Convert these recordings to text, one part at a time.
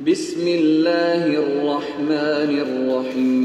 بسم اللہ الرحمن الرحیم۔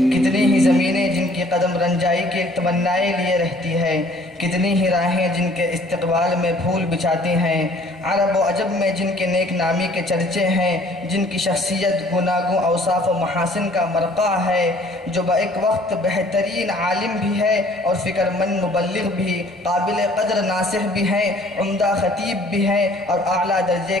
کتنی ہی زمینیں جن کی قدم رنجائی کی تمنائیں لیے رہتی ہے کتنی ہی راہیں جن کے استقبال میں پھول بچھاتی ہیں۔ عرب و عجب میں جن کے نیک نامی کے چرچے ہیں، جن کی شخصیت گناگوں، اوصاف و محاسن کا مرقع ہے۔ جو با ایک وقت بہترین عالم بھی ہے اور فکر مند مبلغ بھی، قابل قدر ناصح بھی ہیں، عمدہ خطیب بھی ہیں اور اعلیٰ درجے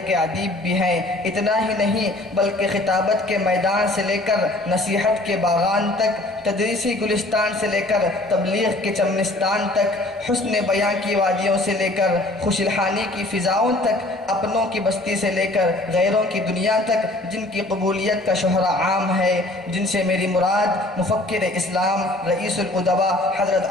کے ادیب بھی ہیں۔ اتنا ہی نہیں، بلکہ خطابت کے میدان سے لے کر نصیحت کے باغان تک، تدریسی گلستان سے لے کر تبلیغ کے چمنستان تک حسن بیان کی وادیوں سے لے کر خوش الحانی کی فضاؤں تک، اپنوں کی بستی سے لے کر غیروں کی دنیا تک جن کی قبولیت کا شہرہ عام ہے، جن سے میری مراد مفکر اسلام رئیس الادبا حضرت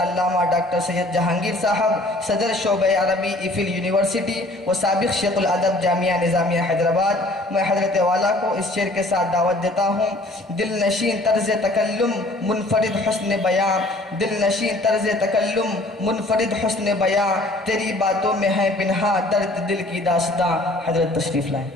علامہ ڈاکٹر سید جہانگیر صاحب، صدر شعبہ عربی ایفل یونیورسٹی و سابق شیخ الادب جامعہ نظامیہ حیدرآباد۔ میں حضرت والا کو اس شعر کے ساتھ دعوت دیتا ہوں، دل نشین طرز تکلم، منفرد حسن بیان۔ دل نشین طرز تکلم، منفرد حسن بیان تیری باتوں میں ہے پنہا، درد دل کی داستان حضرت تشریف لائیں۔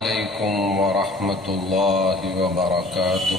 عليكم ورحمة الله وبركاته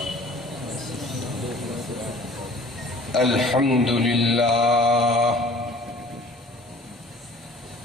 الحمد لله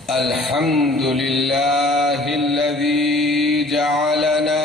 الحمد لله الذي جعلنا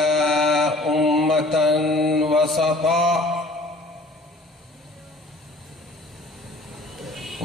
أمة وسطا۔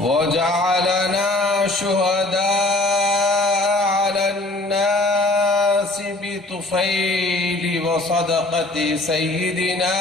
وجعلنا شهداء على الناس بطفيل وصدقة سيدنا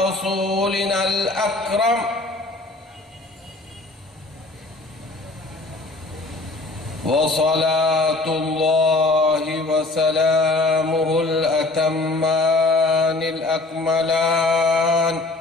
رسولنا الأكرم. وصلاة الله وسلامه الأتمان الأكملان.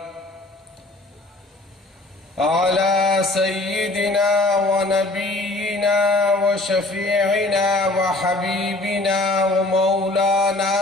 على سيدنا ونبينا وشفيعنا وحبيبنا ومولانا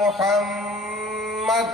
محمد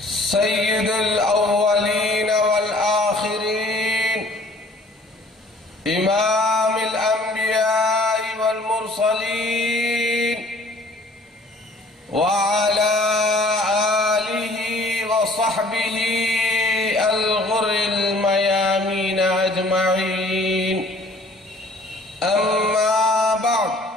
سيد الأولين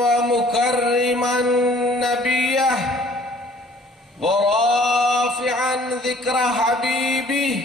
ومكرما نبيه ورافعا ذكر حبيبه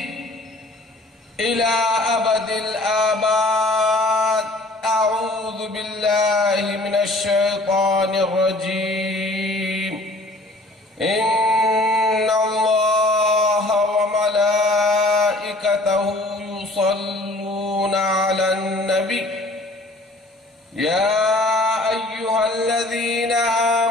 إلى أبد الآباد. أعوذ بالله من الشيطان الرجيم.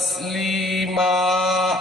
تسليما.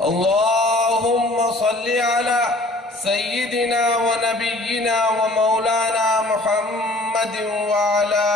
اللهم صل على سيدنا ونبينا ومولانا محمد وعلى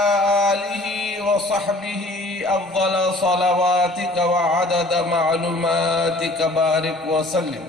آله وصحبه أفضل صلواتك وعدد معلوماتك. بارك وسلم.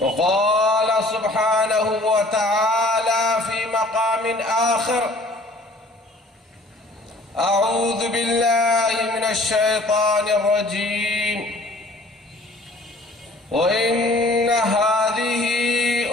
وقال سبحانه وتعالى في مقام آخر أعوذ بالله من الشيطان الرجيم. وإن هذه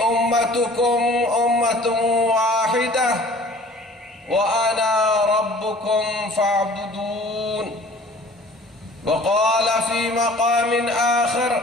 أمتكم أمة واحدة وأنا ربكم فاعبدون. وقال في مقام آخر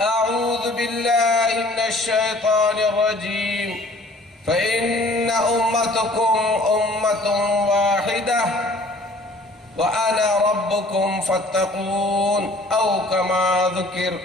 أعوذ بالله من الشيطان الرجيم. فإن أمتكم أمة واحدة وأنا ربكم فاتقون أو كما ذكر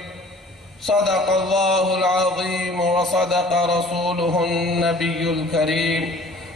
صدق الله العظيم وصدق رسوله النبي الكريم.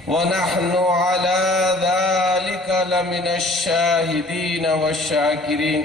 ونحن على ذلك لمن الشاهدين والشاكرين.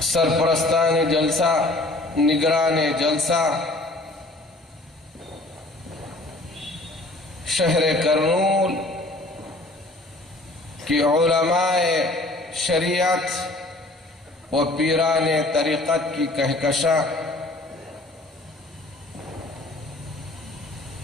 سرپرستان جلسہ نگران جلسہ شہر کرنول کی علماء شریعت و پیران طریقت کی کہکشاں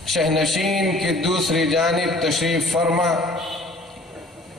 شہنشین کی دوسری جانب تشریف فرما۔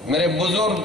میرے بزرگ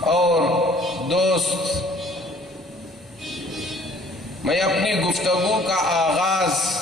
اور دوست، میں اپنی گفتگو کا آغاز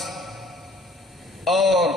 اور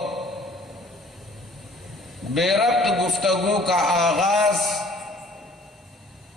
بے ربط گفتگو کا آغاز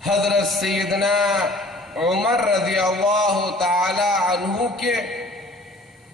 حضرت سیدنا عمر رضی اللہ تعالی عنہ کے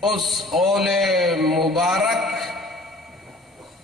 اس قول مبارک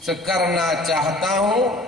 سے کرنا چاہتا ہوں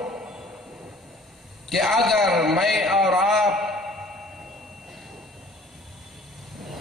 کہ اگر میں اور آپ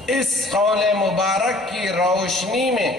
اس قول مبارک کی روشنی میں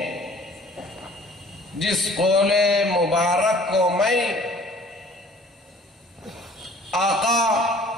جس قول مبارک کو میں آقا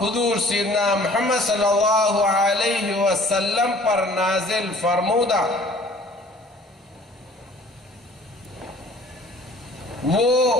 حضور سیدنا محمد صلی اللہ علیہ وسلم پر نازل فرمودہ، وہ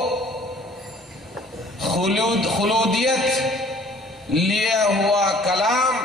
خلود خلودیت لیا ہوا کلام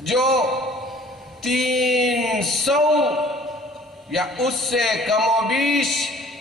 جو تین سو یا اس سے کم و بیش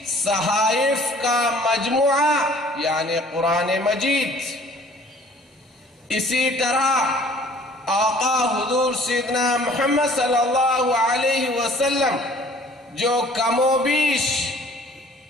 صحائف کا مجموعہ یعنی قرآن مجید۔ اسی طرح آقا حضور سیدنا محمد صلی اللہ علیہ وسلم، جو کم و بیش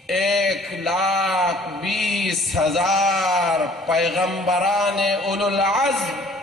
ایک لاکھ بیس ہزار پیغمبران اولو العزم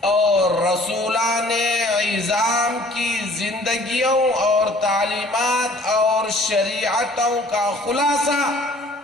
اور رسولان عظام کی زندگیوں اور تعلیمات اور شریعتوں کا خلاصہ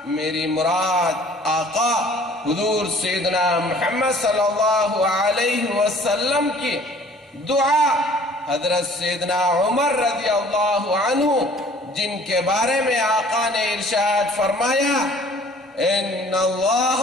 میری مراد آقا حضور سیدنا محمد صلی اللہ علیہ وسلم کی دعا حضرت سیدنا عمر رضی اللہ عنہ، جن کے بارے میں آقا نے ارشاد فرمایا، ان اللہ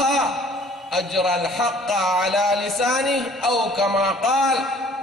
اجر الحق على لسانی او کما قال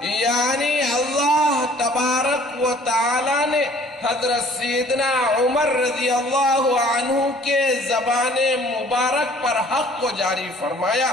یعنی اللہ تبارک و تعالی نے حضرت سیدنا عمر رضی اللہ عنہ کے زبان مبارک پر حق کو جاری فرمایا۔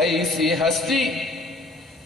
ایسی ہستی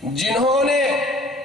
جنہوں نے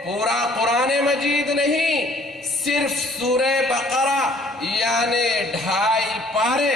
پورا قرآن مجید نہیں، صرف سورہ بقرہ یعنی ڈھائی پارے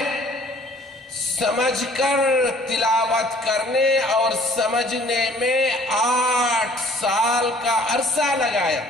سمجھ کر تلاوت کرنے اور سمجھنے میں آٹھ سال کا عرصہ لگایا۔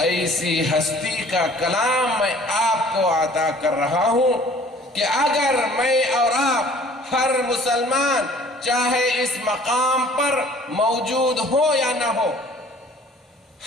ایسی ہستی کا کلام میں آپ کو عطا کر رہا ہوں کہ اگر میں اور آپ ہر مسلمان چاہے اس مقام پر موجود ہو یا نہ ہو،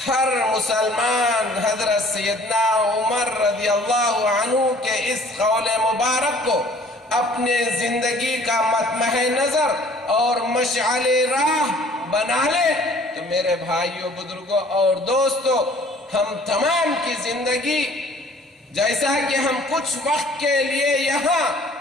ہر مسلمان حضرت سیدنا عمر رضی اللہ عنہ کے اس قول مبارک کو اپنے زندگی کا متمح نظر اور مشعل راہ بنا لے۔ تو میرے بھائیوں، بزرگوں اور دوستوں، ہم تمام کی زندگی، جیسا کہ ہم کچھ وقت کے لیے یہاں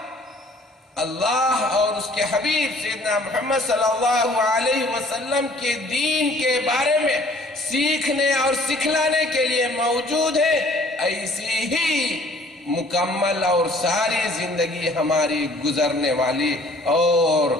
اللہ اور اس کے حبیب سیدنا محمد صلی اللہ علیہ وسلم کے دین کے بارے میں سیکھنے اور سکھلانے کے لیے موجود ہے ایسی ہی مکمل اور ساری زندگی ہماری گزرنے والی اور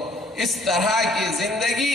اس طرح کی زندگی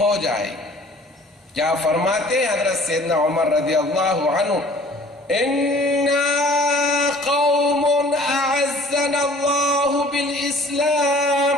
ہو جائے کیا فرماتے ہیں حضرت سیدنا عمر رضی اللہ عنہ؟ اِنَّا قَوْمٌ أَعَزَّنَ اللَّهُ بِالْإِسْلَامِ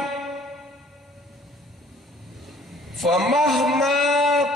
فمهما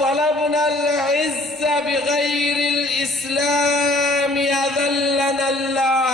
طلبنا العز بغير الإسلام يذلنا الله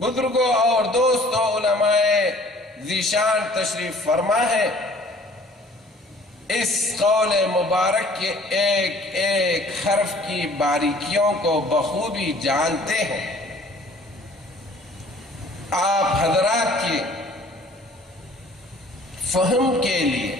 بزرگوں اور دوستوں علماء ذیشان تشریف فرما ہے اس قول مبارک کے ایک ایک حرف کی باریکیوں کو بخوبی جانتے ہیں۔ آپ حضرات کی فہم کے لیے،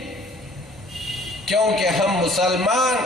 کیونکہ ہم مسلمان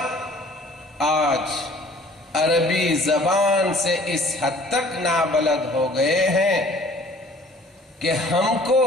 آج عربی زبان سے اس حد تک نابلد ہو گئے ہیں کہ ہم کو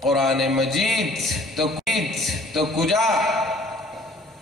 قرآن مجید تو تو کجا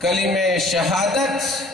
کلم شہادت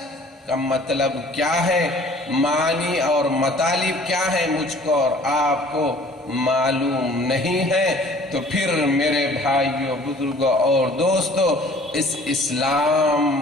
کا مطلب کیا ہے؟ معنی اور مطالب کیا ہے مجھ کو اور آپ کو معلوم نہیں ہے۔ تو پھر میرے بھائیوں، بزرگوں اور دوستوں، اس اسلام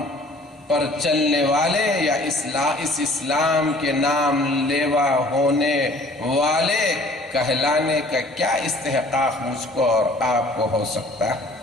پر چلنے والے یا اس اسلام کے نام لیوا ہونے والے کہلانے کا کیا استحقاق مجھ کو اور آپ کو ہو سکتا ہے؟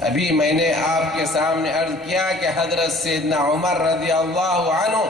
ابھی میں نے آپ کے سامنے عرض کیا کہ حضرت سیدنا عمر رضی اللہ عنہ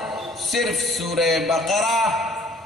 صرف سورہ بقرہ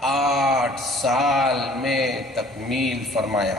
آٹھ سال میں تکمیل فرمایا۔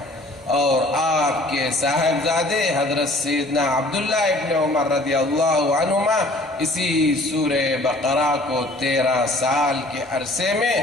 اور آپ کے صاحبزادے حضرت سیدنا عبداللہ ابن عمر رضی اللہ عنہما اسی سورہ بقرہ کو تیرہ سال کے عرصے میں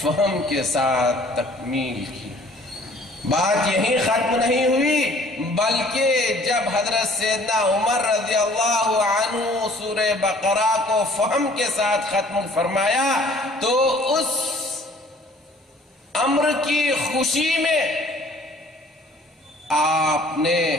فہم کے ساتھ تکمیل کی۔ بات یہی ختم نہیں ہوئی، بلکہ جب حضرت سیدنا عمر رضی اللہ عنہ سورہ بقرہ کو فہم کے ساتھ ختم فرمایا، تو اس امر کی خوشی میں آپ نے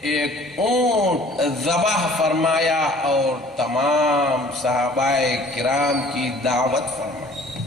ایک اونٹ ذبح فرمایا اور تمام صحابہ کرام کی دعوت فرمائی۔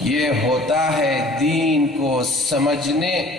یہ ہوتا ہے دین کو سمجھنے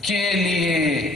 کے لیے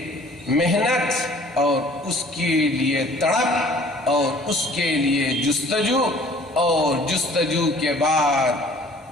محنت اور اس کے لیے تڑپ اور اس کے لیے جستجو اور جستجو کے بعد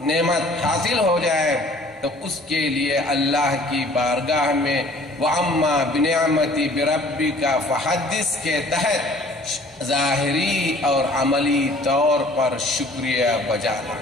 نعمت حاصل ہو جائے۔ تو اس کے لیے اللہ کی بارگاہ میں وَعَمَّا بِنِعْمَتِ بِرَبِّكَ فَحَدِّث کے تحت ظاہری اور عملی طور پر شکریہ بجانا۔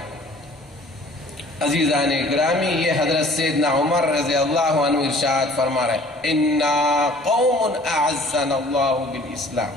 عزیزان گرامی، یہ حضرت سیدنا عمر رضی اللہ عنہ ارشاد فرما رہے اِنَّا قَوْمٌ اَعَزَّنَ اللَّهُ بِالْإِسْلَامِ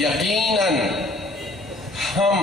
یقیناً ہم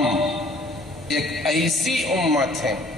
ایک ایسی امت ہیں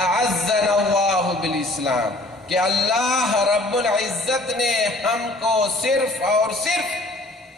اعزن اللہ بالاسلام، کہ اللہ رب العزت نے ہم کو صرف اور صرف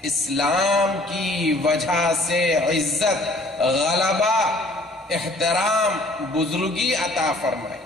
اسلام کی وجہ سے عزت، غلبہ، احترام، بزرگی عطا فرمائی۔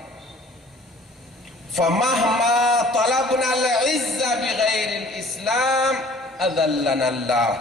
فمہما طلبنا العز بغیر الاسلام، اذلنا اللہ۔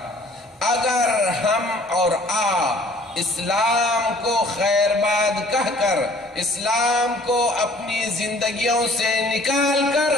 اگر ہم اور آپ اسلام کو خیر باد کہہ کر، اسلام کو اپنی زندگیوں سے نکال کر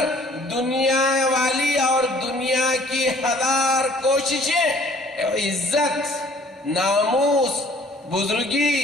دنیا والی اور دنیا کی ہزار کوششیں، عزت، ناموس، بزرگی،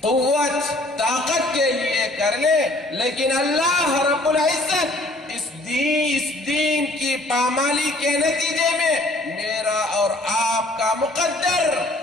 قوت، طاقت کے لیے کر لے، لیکن اللہ رب العزت اس دین اس دین کی پامالی کے نتیجے میں میرا اور آپ کا مقدر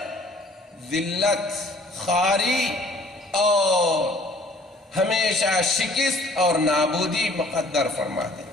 ذلت، خاری اور ہمیشہ شکست اور نابودی مقدر فرما دے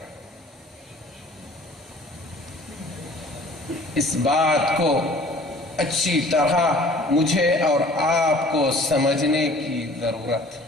اس بات کو اچھی طرح مجھے اور آپ کو سمجھنے کی ضرورت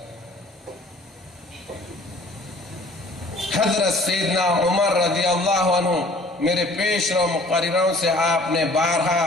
حضرت سیدنا عمر رضی اللہ عنہ میرے پیش رو مقرروں سے آپ نے بارہا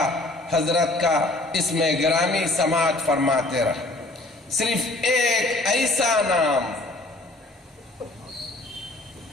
حضرت کا اس میں گرامی سماعت فرماتے رہے۔ صرف ایک ایسا نام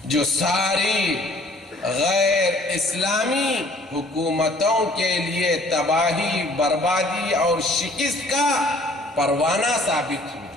جو ساری غیر اسلامی حکومتوں کے لیے تباہی، بربادی اور شکست کا پروانہ ثابت ہوئی۔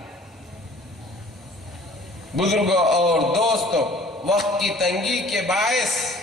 بزرگوں اور دوستوں، وقت کی تنگی کے باعث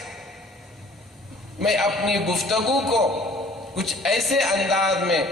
میں اپنی گفتگو کو کچھ ایسے انداز میں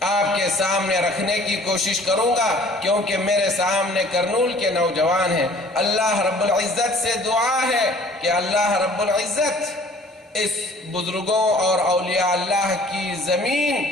آپ کے سامنے رکھنے کی کوشش کروں گا، کیونکہ میرے سامنے کرنول کے نوجوان ہیں۔ اللہ رب العزت سے دعا ہے کہ اللہ رب العزت اس بزرگوں اور اولیاء اللہ کی زمین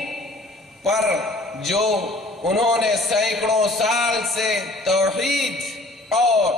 پر جو انہوں نے سینکڑوں سال سے توحید اور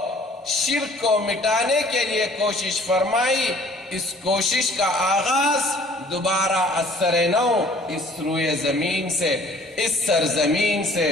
شرک کو مٹانے کے لیے کوشش فرمائی، اس کوشش کا آغاز دوبارہ اثر نو اس روئے زمین سے، اس سرزمین سے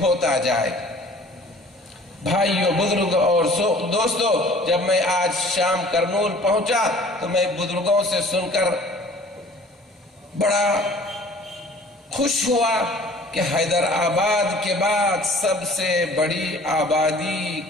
ہوتا جائے۔ بھائیو بزرگ اور دوستو جب میں آج شام کرنول پہنچا تو میں بزرگوں سے سن کر بڑا خوش ہوا کہ حیدر آباد کے بعد سب سے بڑی آبادی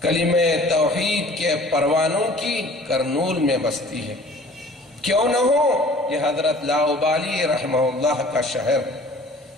کلمہ توحید کے پروانوں کی کرنول میں بستی ہے۔ کیوں نہ ہو یہ حضرت لاؤبالی رحمہ اللہ کا شہر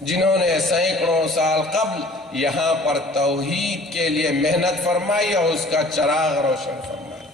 جنہوں نے سینکڑوں سال قبل یہاں پر توحید کے لیے محنت فرمائی اور اس کا چراغ روشن فرمایا۔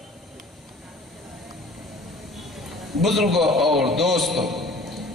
بزرگوں اور دوستوں،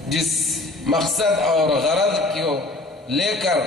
جس مقصد اور غرض کو لے کر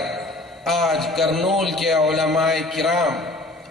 آج کرنول کے علماء کرام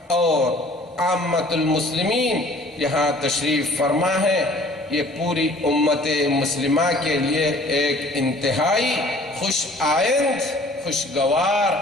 اور عامت المسلمین یہاں تشریف فرما ہے یہ پوری امت مسلمہ کے لیے ایک انتہائی خوش آئند، خوشگوار،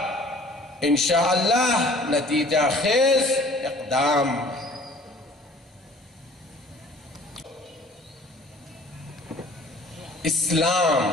انشاءاللہ نتیجہ خیز اقدام۔ اسلام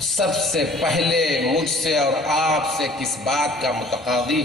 سب سے پہلے مجھ سے اور آپ سے کس بات کا متقاضی؟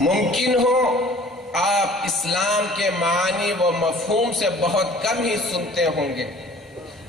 ممکن ہو آپ اسلام کے معنی و مفہوم سے بہت کم ہی سنتے ہوں گے۔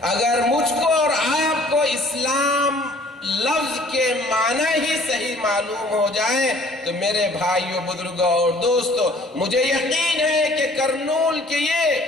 اگر مجھ کو اور آپ کو اسلام لفظ کے معنی ہی صحیح معلوم ہو جائے، تو میرے بھائیوں، بزرگوں اور دوستوں، مجھے یقین ہے کہ کرنول کے یہ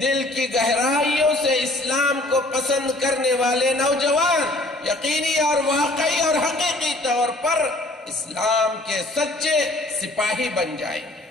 دل کی گہرائیوں سے اسلام کو پسند کرنے والے نوجوان یقینی اور واقعی اور حقیقی طور پر اسلام کے سچے سپاہی بن جائیں گے۔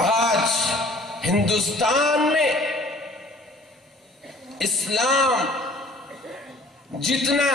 آج ہندوستان میں اسلام جتنا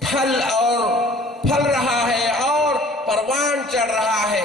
پھل اور پھل رہا ہے اور پروان چڑھ رہا ہے،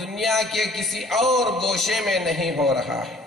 دنیا کے کسی اور گوشے میں نہیں ہو رہا ہے۔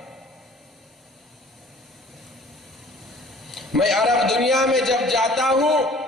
میں عرب دنیا میں جب جاتا ہوں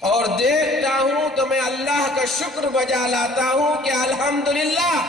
اور دیکھتا ہوں تو میں اللہ کا شکر بجا لاتا ہوں کہ الحمدللہ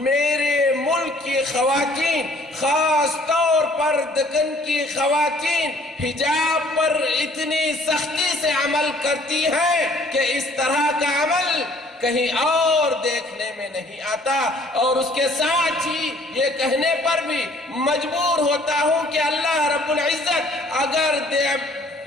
میرے ملک کی خواتین، خاص طور پر دکن کی خواتین، حجاب پر اتنی سختی سے عمل کرتی ہیں کہ اس طرح کا عمل کہیں اور دیکھنے میں نہیں آتا۔ اور اس کے ساتھ ہی یہ کہنے پر بھی مجبور ہوتا ہوں کہ اللہ رب العزت اگر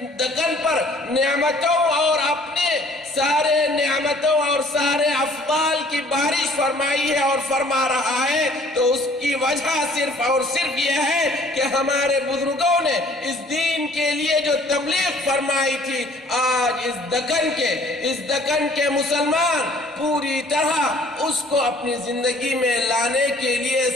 دکن پر نعمتوں اور اپنے سارے نعمتوں اور سارے افضال کی بارش فرمائی ہے اور فرما رہا ہے، تو اس کی وجہ صرف اور صرف یہ ہے کہ ہمارے بزرگوں نے اس دین کے لیے جو تبلیغ فرمائی تھی، آج اس دکن کے، اس دکن کے مسلمان پوری طرح اس کو اپنی زندگی میں لانے کے لیے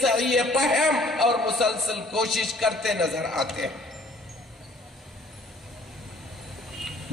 سعی پہم اور مسلسل کوشش کرتے نظر آتے ہیں۔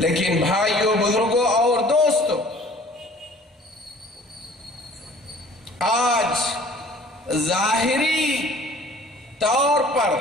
لیکن بھائیوں، بزرگوں اور دوستوں، آج ظاہری طور پر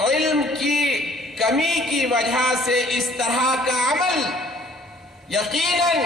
علم کی کمی کی وجہ سے اس طرح کا عمل یقیناً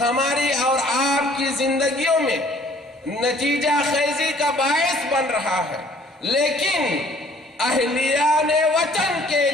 ہماری اور آپ کی زندگیوں میں نتیجہ خیزی کا باعث بن رہا ہے۔ لیکن اہلیان وطن کے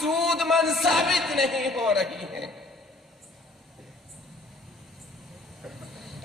سود من ثابت نہیں ہو رہی ہیں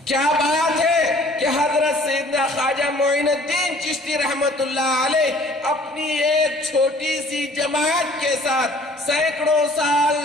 کیا بات ہے کہ حضرت سیدنا خواجہ معین الدین چشتی رحمت اللہ علیہ اپنی ایک چھوٹی سی جماعت کے ساتھ سینکڑوں سال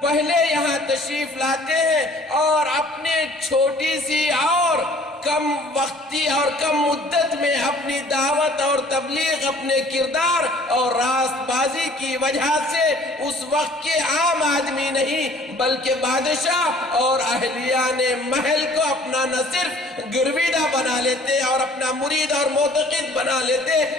پہلے یہاں تشریف لاتے ہیں اور اپنے چھوٹی سی اور کم وقتی اور کم مدت میں اپنی دعوت اور تبلیغ اپنے کردار اور راست بازی کی وجہ سے اس وقت کے عام آدمی نہیں، بلکہ بادشاہ اور اہلیان محل کو اپنا نہ صرف گرویدہ بنا لیتے اور اپنا مرید اور معتقد بنا لیتے،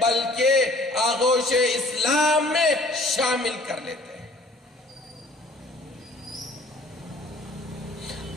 بلکہ آغوش اسلام میں شامل کر لیتے۔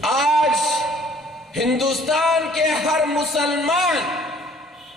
آج ہندوستان کے ہر مسلمان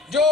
جو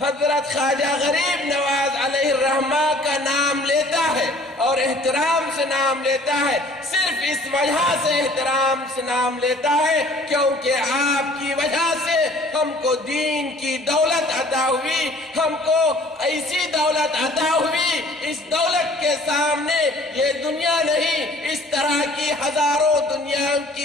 حضرت خواجہ غریب نواز علیہ الرحمہ کا نام لیتا ہے اور احترام سے نام لیتا ہے۔ صرف اس وجہ سے احترام سے نام لیتا ہے کیونکہ آپ کی وجہ سے ہم کو دین کی دولت عطا ہوئی۔ ہم کو ایسی دولت عطا ہوئی اس دولت کے سامنے یہ دنیا نہیں، اس طرح کی ہزاروں دنیا کی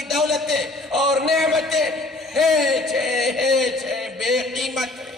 دولتیں اور نعمتیں۔ بے قیمت۔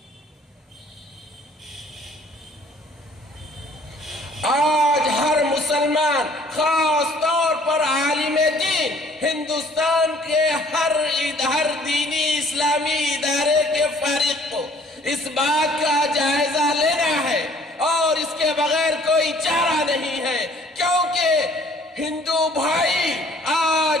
آج ہر مسلمان خاص طور پر عالم دین ہندوستان کے ہر ہر دینی اسلامی ادارے کے فارغ کو اس بات کا جائزہ لینا ہے اور اس کے بغیر کوئی چارہ نہیں ہے کیونکہ ہندو بھائی آج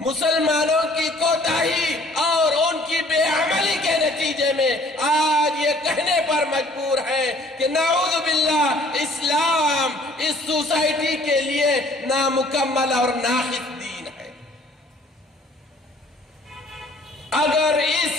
مسلمانوں کی کوتاہی اور عملی کے نتیجے میں آج یہ کہنے پر مجبور ہے کہ نعوذ باللہ اسلام اس سوسائٹی کے لیے نامکمل اور ناقص دین ہے۔ اگر اس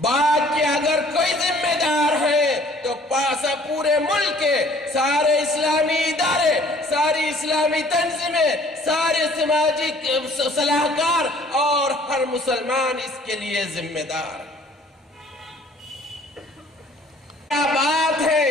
بات کے اگر کوئی ذمہ دار ہے تو پاسا پورے ملک کے سارے اسلامی ادارے، ساری اسلامی تنظیمیں، سارے سماجی صلاحکار اور ہر مسلمان اس کے لیے ذمہ دار۔ کیا بات ہے؟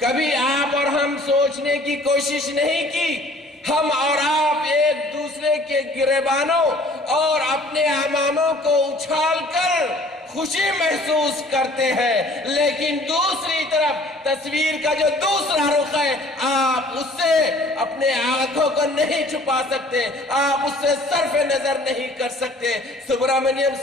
کبھی آپ اور ہم سوچنے کی کوشش نہیں کی؟ ہم اور آپ ایک دوسرے کے گریبانوں اور اپنے اماموں کو اچھال کر خوشی محسوس کرتے ہیں۔ لیکن دوسری طرف تصویر کا جو دوسرا رخ ہے، آپ اس سے اپنے آنکھوں کو نہیں چھپا سکتے، آپ اس سے صرف نظر نہیں کر سکتے۔ سبرامنیم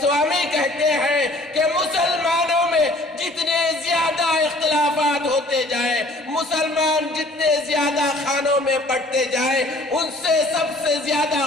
سوامی کہتے ہیں کہ مسلمانوں میں جتنے زیادہ اختلافات ہوتے جائیں، مسلمان جتنے زیادہ خانوں میں پڑتے جائیں، ان سے سب سے زیادہ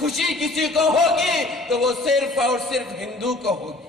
خوشی کسی کو ہوگی تو وہ صرف اور صرف ہندو کو ہوگی۔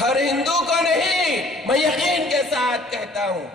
ہر ہندو کو نہیں، میں یقین کے ساتھ کہتا ہوں۔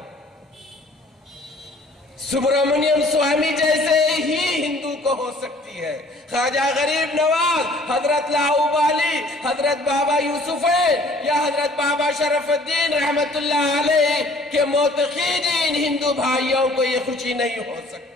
سبرامنیم سوامی جیسے ہی ہندو کو ہو سکتی ہے۔ خواجہ غریب نواز، حضرت لاہو بالی حضرت بابا یوسف یا حضرت بابا شرف الدین رحمت اللہ علیہ کے موتقیدین ہندو بھائیوں کو یہ خوشی نہیں ہو سکتی۔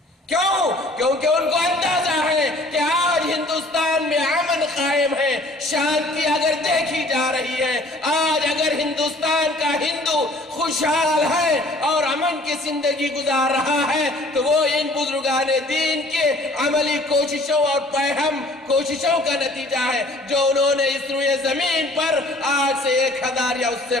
کیوں؟ کیونکہ ان کو اندازہ ہے کہ آج ہندوستان میں امن قائم ہے شانتی اگر دیکھی جا رہی ہے، آج اگر ہندوستان کا ہندو خوشحال ہے اور امن کی زندگی گزار رہا ہے، تو وہ ان بزرگان دین کے عملی کوششوں اور پہم کوششوں کا نتیجہ ہے، جو انہوں نے اس روئے زمین پر آج سے ایک ہزار یا اس سے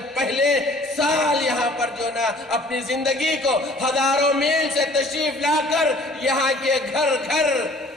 پہلے سال یہاں پر جو نا اپنی زندگی کو ہزاروں میل سے تشریف لا کر یہاں کے گھر گھر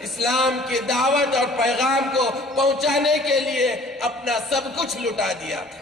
اسلام کی دعوت اور پیغام کو پہنچانے کے لیے اپنا سب کچھ لٹا دیا تھا۔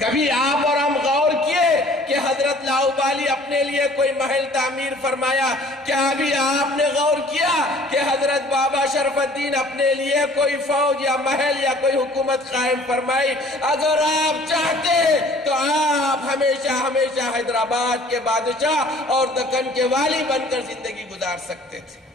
کبھی آپ اور ہم غور کیے کہ حضرت لاؤبالی اپنے لیے کوئی محل تعمیر فرمایا؟ کیا ابھی آپ نے غور کیا کہ حضرت بابا شرف الدین اپنے لیے کوئی فوج یا محل یا کوئی حکومت قائم فرمائی؟ اگر آپ چاہتے تو آپ ہمیشہ ہمیشہ حیدرآباد کے بادشاہ اور دکن کے والی بن کر زندگی گزار سکتے تھے۔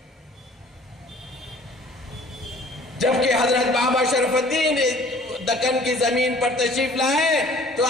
جبکہ حضرت بابا شرف الدین دکن کی زمین پر تشریف لائے، تو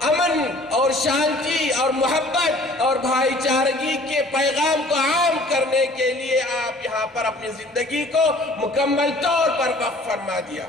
امن اور شانتی اور محبت اور بھائی چارگی کے پیغام کو عام کرنے کے لیے آپ یہاں پر اپنی زندگی کو مکمل طور پر وقف فرما دیا۔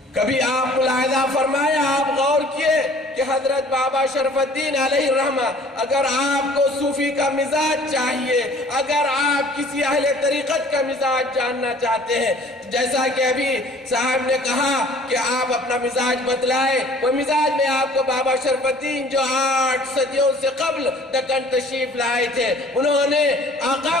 کبھی آپ ملاحظہ فرمایا آپ غور کیے۔ کہ حضرت بابا شرف الدین علیہ الرحمہ، اگر آپ کو صوفی کا مزاج چاہیے، اگر آپ کسی اہل طریقت کا مزاج جاننا چاہتے ہیں، جیسا کہ ابھی صاحب نے کہا کہ آپ اپنا مزاج بتلائے وہ مزاج میں آپ کو بابا شرف الدین جو آٹھ صدیوں سے قبل دکن تشریف لائے تھے، انہوں نے آقا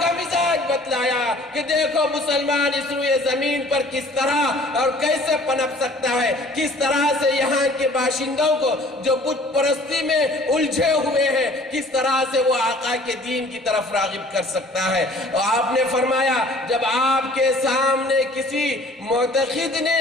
کا مزاج بتلایا کہ دیکھو مسلمان اس روئے زمین پر کس طرح اور کیسے پنپ سکتا ہے، کس طرح سے یہاں کے باشندوں کو جو بت پرستی میں الجھے ہوئے ہیں، کس طرح سے وہ آقا کے دین کی طرف راغب کر سکتا ہے؟ اور آپ نے فرمایا، جب آپ کے سامنے کسی معتقد نے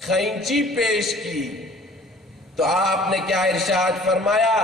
خینچی پیش کی، تو آپ نے کیا ارشاد فرمایا؟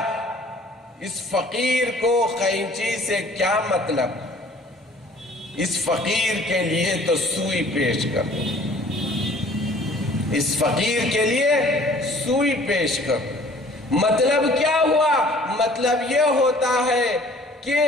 اس فقیر کو خینچی سے کیا مطلب؟ اس فقیر کے لیے تو سوئی پیش کر اس فقیر کے لیے سوئی پیش کر۔ مطلب کیا ہوا؟ مطلب یہ ہوتا ہے کہ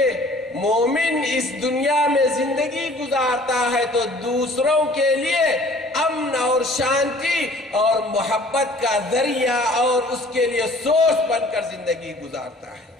مومن اس دنیا میں زندگی گزارتا ہے تو دوسروں کے لیے امن اور شانتی اور محبت کا ذریعہ اور اس کے لیے سوچ بن کر زندگی گزارتا ہے۔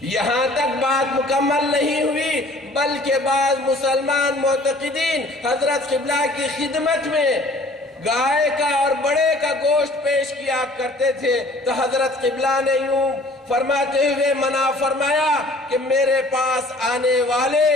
یہاں تک بات مکمل نہیں ہوئی، بلکہ بعض مسلمان معتقدین حضرت قبلہ کی خدمت میں گائے کا اور بڑے کا گوشت پیش کیا کرتے تھے تو حضرت قبلہ نے یوں فرماتے ہوئے منع فرمایا کہ میرے پاس آنے والے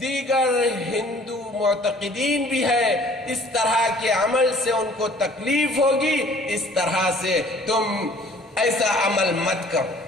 دیگر ہندو معتقدین بھی ہے اس طرح کے عمل سے ان کو تکلیف ہوگی۔ اس طرح سے تم ایسا عمل مت کرو۔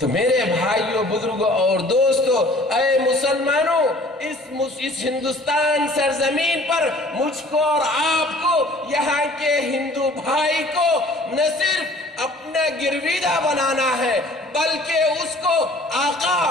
تو میرے بھائیوں، بزرگوں اور دوستوں، اے مسلمانوں، اس اس ہندوستان سرزمین پر مجھ کو اور آپ کو، یہاں کے ہندو بھائی کو نہ صرف اپنا گرویدہ بنانا ہے، بلکہ اس کو آقا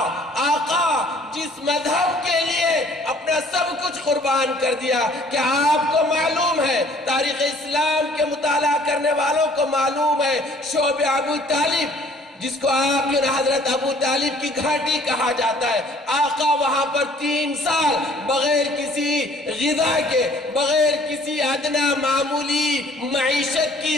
آقا، جس مذہب کے لیے اپنا سب کچھ قربان کر دیا، کہ آپ کو معلوم ہے، تاریخ اسلام کے مطالعہ کرنے والوں کو معلوم ہے، شعب ابو طالب جس کو آپ کے حضرت ابو طالب کی گھاٹی کہا جاتا ہے، آقا وہاں پر تین سال بغیر کسی غذا کے، بغیر کسی ادنا معمولی معیشت کی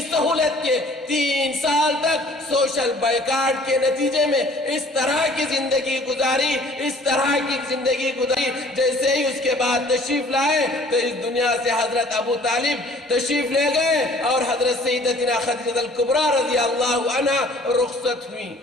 سہولت کے تین سال تک سوشل بائیکاٹ کے نتیجے میں اس طرح کی زندگی گزاری، اس طرح کی زندگی گزاری، جیسے ہی اس کے بعد تشریف لائے تو اس دنیا سے حضرت ابو طالب تشریف لے گئے اور حضرت سیدتنا خدیجہ القبرہ رضی اللہ عنہ رخصت ہوئی۔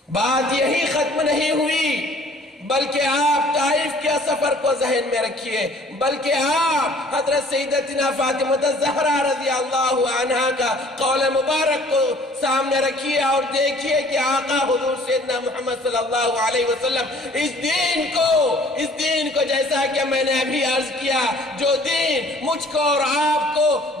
بات یہی ختم نہیں ہوئی۔ بلکہ آپ طائف کے سفر کو ذہن میں رکھیے۔ بلکہ آپ حضرت سیدتنا فاطمہ الزہرا رضی اللہ عنہ کا قول مبارک کو سامنے رکھیے اور دیکھیے کہ آقا حضور سیدنا محمد صلی اللہ علیہ وسلم اس دین کو، اس دین کو جیسا کہ میں نے ابھی عرض کیا، جو دین مجھ کو اور آپ کو،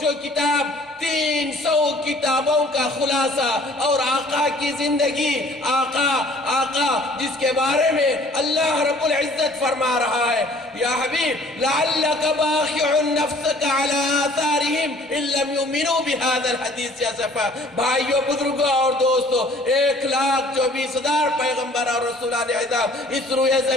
جو کتاب تین سو کتابوں کا خلاصہ اور آقا کی زندگی، آقا آقا، جس کے بارے میں اللہ رب العزت فرما رہا ہے۔ یا حبیب، لعلک باخع نفسک علی آثارہم ان لم یؤمنوا بهذا الحدیث، یا صفا۔ بھائیو بزرگوں اور دوستو، ایک لاکھ چوبیس ہزار پیغمبر اور رسولان عظام اس روئے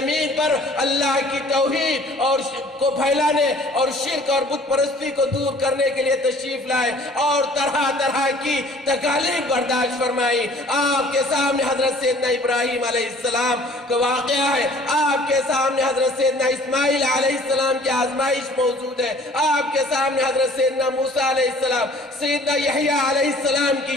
زمین پر اللہ کی توحید اور کو پھیلانے اور شرک اور بت پرستی کو دور کرنے کے لیے تشریف لائے۔ اور طرح طرح کی تکالیف برداشت فرمائی۔ آپ کے سامنے حضرت سیدنا ابراہیم علیہ السلام کا واقعہ ہے۔ آپ کے سامنے حضرت سیدنا اسماعیل علیہ السلام کی آزمائش موجود ہے۔ آپ کے سامنے حضرت سیدنا موسیٰ علیہ السلام، سیدنا یحییٰ علیہ السلام کی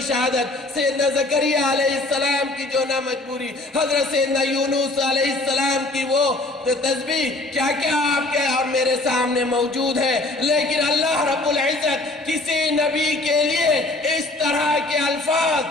شہادت، سیدنا زکریہ علیہ السلام کی جو نہ مجبوری حضرت سیدنا یونس علیہ السلام کی وہ تسبیح کیا کیا آپ کے اور میرے سامنے موجود ہے۔ لیکن اللہ رب العزت کسی نبی نبی کے لیے اس طرح کے الفاظ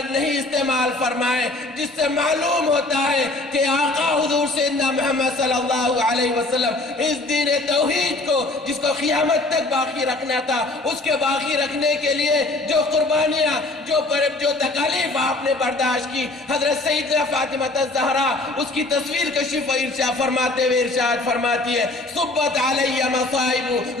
نہیں استعمال فرمائے، جس سے معلوم ہوتا ہے کہ آقا حضور سیدنا محمد صلی اللہ علیہ وسلم اس دین توحید کو، جس کو قیامت تک باقی رکھنا تھا، اس کے باقی رکھنے کے لیے جو قربانیاں، جو پرب جو تکالیف آپ نے برداشت کی، حضرت سیدنا فاطمہ الزہرا، اس کی تصویر کشف و ارشا فرماتے ہوئے ارشاد فرماتی ہے صبت علیہ مصائب،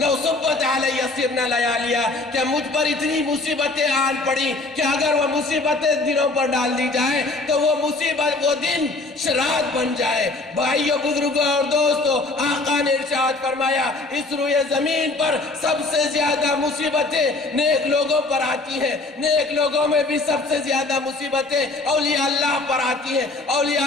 لو صبت علیہ سرنا لیالیا کہ مجھ پر اتنی مصیبتیں آن پڑی کہ اگر وہ مصیبتیں دنوں پر ڈال دی جائیں تو وہ مصیبت وہ دن شرات بن جائے۔ بھائیو، بزرگوں اور دوستو، آقا نے ارشاد فرمایا، اس روئے زمین پر سب سے زیادہ مصیبتیں نیک لوگوں پر آتی ہیں۔ نیک لوگوں میں بھی سب سے زیادہ مصیبتیں اولیاء اللہ پر آتی ہیں۔ اولیاء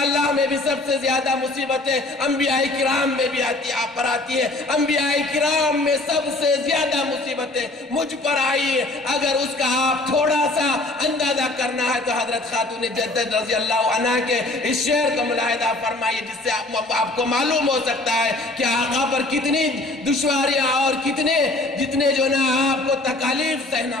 اللہ میں بھی سب سے زیادہ مصیبتیں انبیاء کرام میں بھی آتی، آپ پر آتی ہیں۔ انبیاء کرام میں سب سے زیادہ مصیبتیں مجھ پر آئی۔ چاہیے اگر اس کا آپ تھوڑا سا اندازہ کرنا ہے تو حضرت خاتون جدد رضی اللہ عنہ کے اس شعر کا ملاحظہ فرمائیے جس سے آپ, آپ کو معلوم ہو سکتا ہے کہ آقا پر کتنی دشواریاں اور کتنے جتنے جو نا آپ کو تکالیف سہنا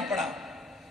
پڑا۔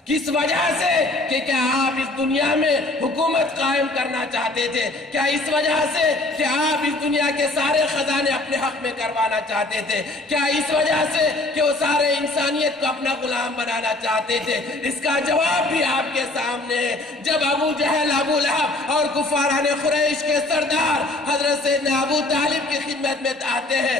کس وجہ سے کہ کیا آپ اس دنیا میں حکومت قائم کرنا چاہتے تھے؟ کیا اس وجہ سے کہ آپ اس دنیا کے سارے خزانے اپنے حق میں کروانا چاہتے تھے؟ کیا اس وجہ سے کہ وہ سارے انسانیت کو اپنا غلام بنانا چاہتے تھے؟ اس کا جواب بھی آپ کے سامنے ہے۔ جب ابو جہل، ابو لہب اور کفاران قریش کے سردار حضرت سیدنا ابو طالب کی خدمت میں آتے ہیں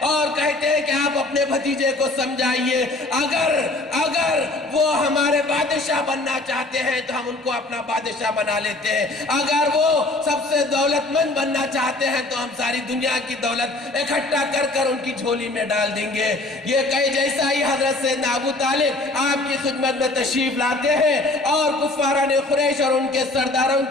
اور کہتے ہیں کہ آپ اپنے بھتیجے کو سمجھائیے۔ اگر اگر وہ ہمارے بادشاہ بادشاہ بننا چاہتے ہیں تو ہم ان کو اپنا بادشاہ بنا لیتے ہیں۔ اگر وہ سب سے دولت مند بننا چاہتے ہیں تو ہم ساری دنیا کی دولت اکھٹا کر کر ان کی جھولی میں ڈال دیں گے۔ یہ کئی جیسا ہی حضرت سے ابو طالب آپ کی خدمت میں تشریف لاتے ہیں اور کفاران قریش اور ان کے سرداروں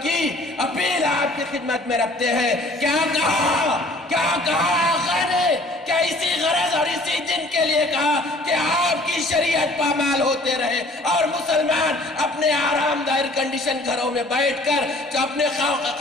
کی اپیل آپ کی خدمت میں رکھتے ہیں۔ کیا کہا؟ کیا کہا آقا نے کیا اسی غرض اور اسی دن کے لیے کہا کہ آپ کی شریعت پامال ہوتے رہے اور مسلمان اپنے آرام دہ کنڈیشن گھروں میں بیٹھ کر جو اپنے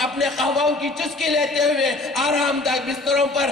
اپنے قہواؤں کی چسکی لیتے ہوئے آرام دہ بستروں پر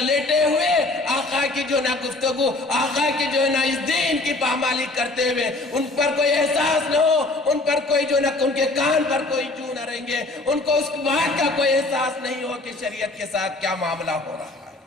لیٹے ہوئے آقا کی جو نہ گفتگو، آقا کی جو نہ اس دین کی پامالی کرتے ہوئے ان پر کوئی احساس نہ ہو، ان پر کوئی جو نہ ان کے کان پر کوئی جو نہ رہیں گے، ان کو اس بات کا کوئی احساس نہیں ہو کہ شریعت کے ساتھ کیا معاملہ ہو رہا ہے۔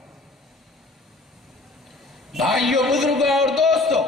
بھائیوں بزرگوں اور دوستوں،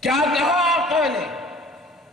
کیا کہا آقا نے؟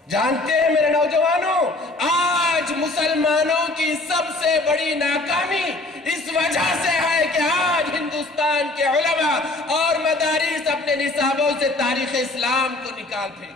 جانتے ہیں میرے نوجوانوں، آج مسلمانوں کی سب سے بڑی ناکامی اس وجہ سے ہے کہ آج ہندوستان کے علماء اور مدارس اپنے نصابوں سے تاریخ اسلام کو نکال پھینک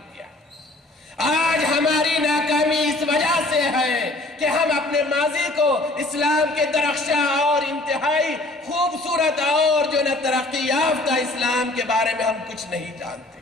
آج ہماری ناکامی اس وجہ سے ہے کہ ہم اپنے ماضی کو اسلام کے درخشاں اور انتہائی خوبصورت اور جو نہ ترقی یافتہ اسلام کے بارے میں ہم کچھ نہیں جانتے۔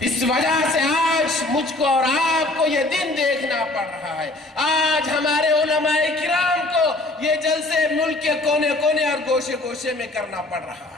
اس وجہ سے آج مجھ کو اور آپ کو یہ دن دیکھنا پڑ رہا ہے۔ آج ہمارے علماء کرام کو یہ جلسے ملک کے کونے کونے اور گوشے گوشے میں کرنا پڑ رہا ہے۔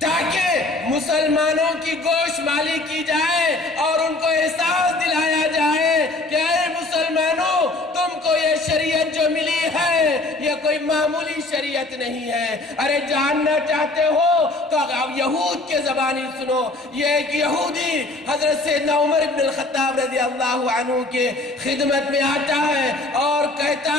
تاکہ مسلمانوں کی گوش مالی کی جائے اور ان کو احساس دلایا جائے کہ اے مسلمانوں تم کو یہ شریعت جو ملی ہے، یہ کوئی معمولی شریعت نہیں ہے۔ ارے، جاننا چاہتے ہو تو اب یہود کے زبانی سنو۔ یہ ایک یہودی حضرت سیدنا عمر بن الخطاب رضی اللہ عنہ کے خدمت میں آتا ہے اور کہتا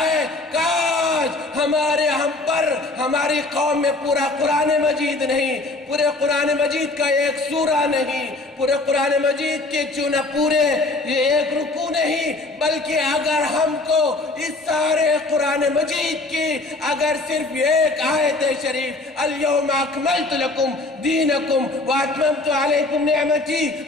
ہے، کاش ہمارے ہم پر، ہماری قوم میں پورا قرآن مجید نہیں۔ پورے قرآن مجید کا ایک سورہ نہیں۔ پورے قرآن مجید کے چونہ پورے، یہ ایک رکو نہیں، بلکہ اگر ہم ہم کو اس سارے قرآن مجید کی، اگر صرف ایک آیت شریف، اليوم اکملت لکم دینکم واتممت علیکم نعمتی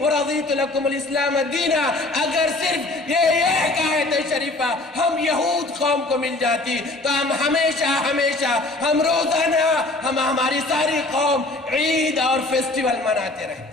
ورضیت لکم الاسلام دینا، اگر صرف یہ ایک آیت شریفہ ہم یہود قوم کو مل جاتی، تو ہم ہمیشہ ہمیشہ ہم روزانہ ہم ہماری ساری قوم عید اور فیسٹیول مناتے رہتے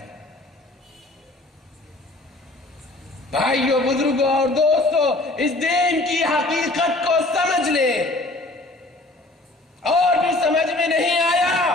بھائیو بزرگوں اور دوستو، اس دین کی حقیقت کو سمجھ لیں اور بھی سمجھ میں نہیں آیا،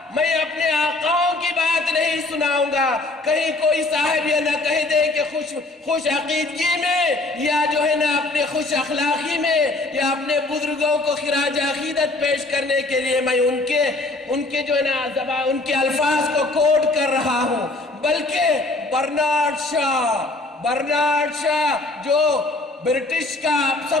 میں اپنے آقاؤں کی بات نہیں سناؤں گا۔ کہیں کوئی صاحب یہ نہ کہہ دے کہ خوش خوش عقیدگی میں، یا جو ہے نا اپنے خوش اخلاقی میں، یا اپنے بزرگوں کو خراج عقیدت پیش کرنے کے لیے میں ان کے ان کے جو ہے نا زبان، ان کے الفاظ کو کوڈ کر رہا ہوں۔ بلکہ برنارڈ شاہ برنارڈ شاہ جو برٹش کا سب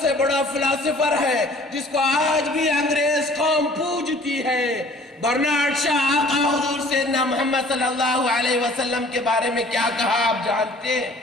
سے بڑا فلاسفر ہے، جس کو آج بھی انگریز قوم پوجتی ہے۔ برنارڈ شاہ آقا حضور سیدنا محمد صلی اللہ علیہ وسلم کے بارے میں کیا کہا آپ جانتے ہیں؟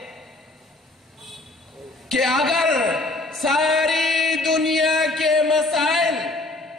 کہ اگر ساری دنیا کے مسائل،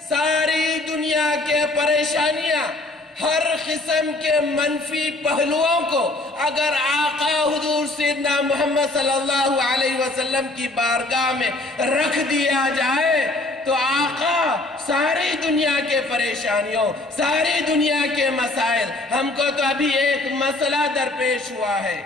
ساری دنیا کے پریشانیاں ہر قسم کے منفی پہلوؤں کو اگر آقا حضور سیدنا محمد صلی اللہ علیہ وسلم کی بارگاہ میں رکھ دیا جائے، تو آقا ساری دنیا کے پریشانیوں، ساری دنیا کے مسائل، ہم کو تو ابھی ایک مسئلہ درپیش ہوا ہے۔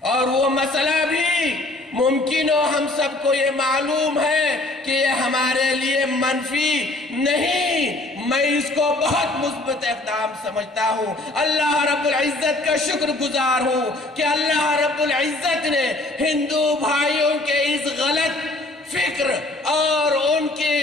اور وہ مسئلہ بھی ممکن ہو ہم سب کو یہ معلوم ہے کہ یہ ہمارے لیے منفی نہیں۔ میں اس کو بہت مثبت اقدام سمجھتا ہوں۔ اللہ رب العزت کا شکر گزار ہوں کہ اللہ رب العزت نے ہندو بھائیوں کے اس غلط فکر اور ان کی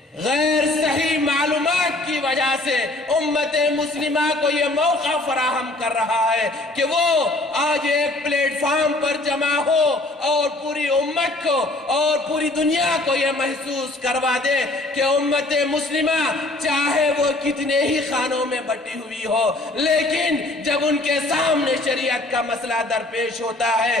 غیر صحیح معلومات کی وجہ سے امت مسلمہ کو یہ موقع فراہم کر رہا ہے کہ وہ آج ایک پلیٹ فارم پر جمع ہو اور پوری امت کو اور پوری دنیا کو یہ محسوس کروا دے کہ امت مسلمہ چاہے وہ کتنے ہی خانوں میں بٹی ہوئی ہو، لیکن جب ان کے سامنے شریعت کا مسئلہ درپیش ہوتا ہے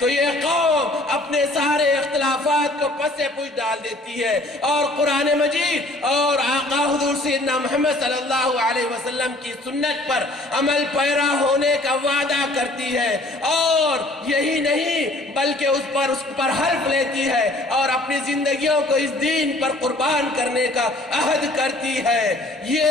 تو یہ قوم اپنے سارے اختلافات کو پسے پوچھ ڈال دیتی ہے اور قرآن مجید اور آقا حضور سیدنا محمد صلی اللہ علیہ وسلم کی سنت پر عمل پیرا ہونے کا وعدہ کرتی ہے اور یہی نہیں بلکہ اس پر اس پر حلف لیتی ہے اور اپنی زندگیوں کو اس دین پر قربان کرنے کا عہد کرتی ہے۔ یہ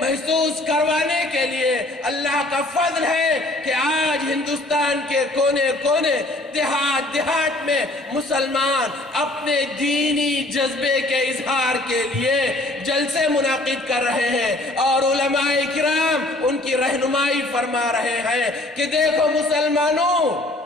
محسوس کروانے کے لیے اللہ کا فضل ہے کہ آج ہندوستان کے کونے کونے دیہات دیہات میں مسلمان اپنے دینی جذبے کے اظہار کے لیے جلسے منعقد کر رہے ہیں اور علماء کرام ان کی رہنمائی فرما رہے ہیں کہ دیکھو مسلمانوں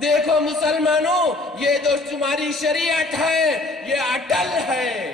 دیکھو مسلمانوں، یہ تو تمہاری شریعت ہے، یہ اٹل ہے۔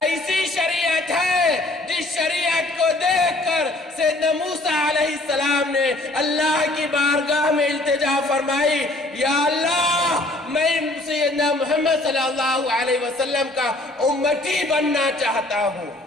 ایسی شریعت ہے جس شریعت کو دیکھ کر سیدنا موسیٰ علیہ السلام نے اللہ کی بارگاہ میں التجا فرمائی، یا اللہ، میں سیدنا محمد صلی اللہ علیہ وسلم کا امتی بننا چاہتا ہوں۔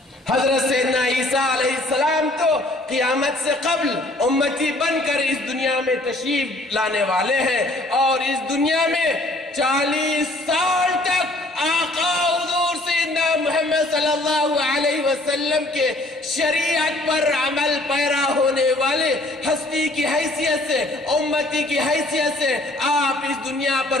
حضرت سیدنا عیسیٰ علیہ السلام تو قیامت سے قبل امتی بن کر اس دنیا میں تشریف لانے والے ہیں اور اس دنیا میں چالیس سال تک آقا حضور سیدنا محمد صلی اللہ علیہ وسلم کے شریعت پر عمل پیرا ہونے والے، ہستی کی حیثیت سے، امتی کی حیثیت سے آپ اس دنیا پر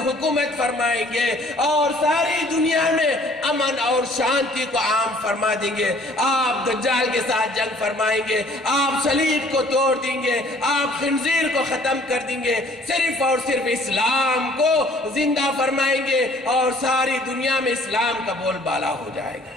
حکومت فرمائیں گے اور ساری دنیا میں امن اور شانتی کو عام فرما دیں گے۔ آپ دجال کے ساتھ جنگ فرمائیں گے، آپ صلیب کو توڑ دیں گے، آپ خنزیر کو ختم کر دیں گے۔ صرف اور صرف اسلام کو زندہ فرمائیں گے اور ساری دنیا میں اسلام کا بول بالا ہو جائے گا۔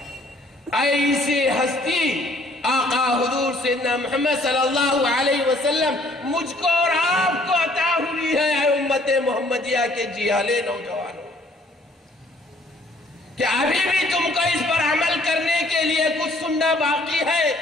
ایسی ہستی آقا حضور سیدنا محمد صلی اللہ علیہ وسلم مجھ کو اور آپ کو عطا ہوئی ہے، اے امت محمدیہ کے جیالے نوجوانوں۔ کہ ابھی بھی تم کو اس پر عمل کرنے کے لیے کچھ سننا باقی ہے۔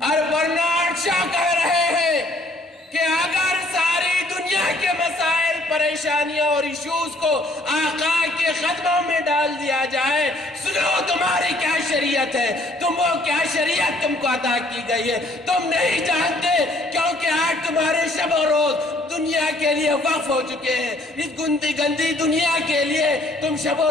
اور ورنہ عرشہ کہہ رہے ہیں کہ اگر ساری دنیا کے مسائل، پریشانیاں اور ایشوز کو آقا کے قدموں میں ڈال دیا جائے، سنو تمہاری کیا شریعت ہے؟ تم وہ کیا شریعت تم کو عطا کی گئی ہے؟ تم نہیں جانتے کیونکہ آج تمہارے شب و روز دنیا کے لیے وقف ہو چکے ہیں۔ اس گندی گندی دنیا کے لیے تم شب و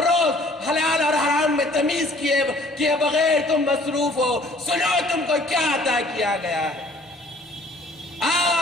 روز حلال اور حرام میں تمیز کیے کیے بغیر تم مصروف ہو۔ سنو تم کو کیا عطا کیا گیا ہے؟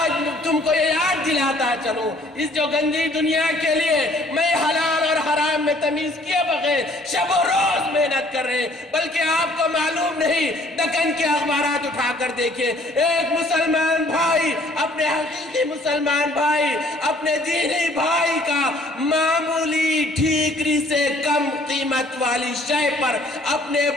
آج تم کو یہ یاد دلاتا چلو اس جو گندی دنیا کے لیے میں حلال اور حرام میں تمیز کیے بغیر شب و روز محنت کر رہے بلکہ آپ کو معلوم نہیں، دکن کے اخبارات اٹھا کر دیکھیں ایک مسلمان بھائی، اپنے حقیقی مسلمان بھائی، اپنے دینی بھائی کا معمولی ٹھیکری سے کم قیمت والی شے پر اپنے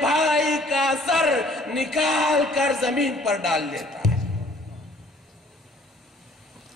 بھائی کا سر نکال کر زمین پر ڈال دیتا۔ ہے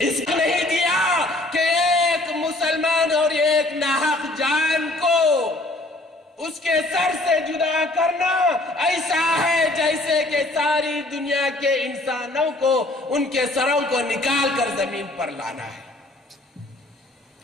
اس کو نہیں دیا کہ ایک مسلمان اور ایک ناحق جان کو اس کے سر سے جدا کرنا ایسا ہے جیسے کہ ساری دنیا کے انسانوں کو ان کے سروں کو نکال کر زمین پر لانا ہے۔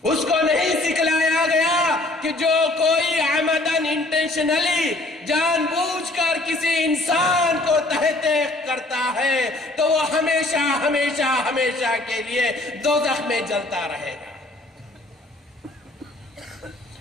اس کو نہیں سکھلایا گیا کہ جو کوئی عمدن انٹینشنلی جان بوجھ کر کسی انسان کو تحتے کرتا ہے، تو وہ ہمیشہ ہمیشہ ہمیشہ کے لیے دوزخ میں جلتا رہے گا۔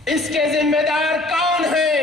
اس کے ذمہ دار کون ہیں؟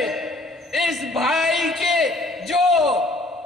اس بھائی کے جو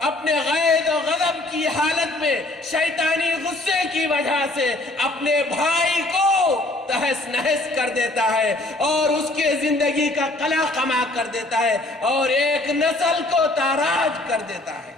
اپنے غید و غضب کی حالت میں شیطانی غصے کی وجہ سے اپنے بھائی کو تہس نہس کر دیتا ہے اور اس کے زندگی کا قلع قما کر دیتا ہے اور ایک نسل کو تاراج کر دیتا ہے۔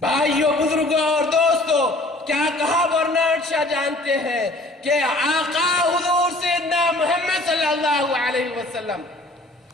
بھائیوں بزرگوں اور دوستوں کیا کہا برنارڈ شاہ جانتے ہیں کہ آقا حضور سیدنا محمد صلی اللہ علیہ وسلم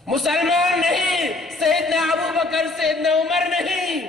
مسلمان نہیں، سیدنا ابو بکر، سیدنا عمر نہیں۔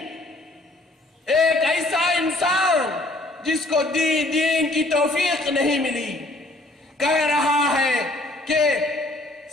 ایک ایسا انسان جس کو دین دین کی توفیق نہیں ملی۔ کہہ رہا ہے کہ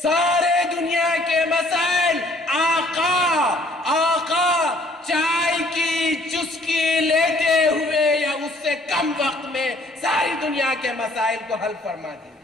سارے دنیا کے مسائل، آقا آقا چائے کی چسکی لیتے ہوئے یا اس سے کم وقت میں ساری دنیا کے مسائل کو حل فرما دیں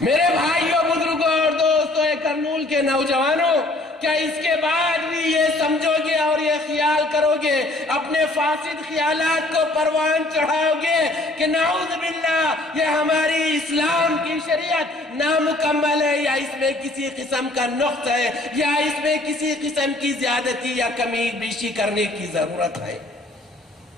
میرے بھائیوں، بزرگوں اور دوستوں کرنول کے نوجوانوں، کیا اس کے بعد بھی یہ سمجھو گے اور یہ خیال کرو گے؟ اپنے فاسد خیالات کو پروان چڑھاؤ گے کہ نعوذ باللہ، یہ ہماری اسلام کی شریعت نامکمل ہے، یا اس میں کسی قسم کا نقص ہے، یا اس میں کسی قسم کی زیادتی یا کمی، بیشی کرنے کی ضرورت ہے۔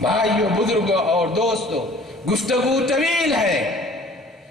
بھائیوں، بزرگوں اور دوستوں گفتگو طویل ہے۔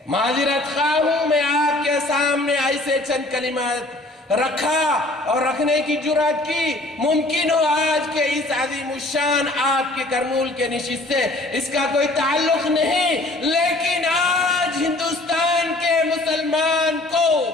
معذرت خواہ ہوں میں آپ کے سامنے ایسے چند کلمات رکھا اور رکھنے کی جرات کی۔ ممکن ہو آج کے اس عظیم الشان آپ کے کرمول کے نشست سے اس کا کوئی تعلق نہیں۔ لیکن آج ہندوستان کے مسلمان کو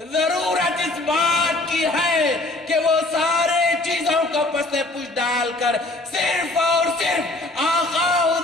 ضرورت اس بات کی ہے کہ وہ سارے چیزوں کو پس پوچھ ڈال کر صرف اور صرف آقا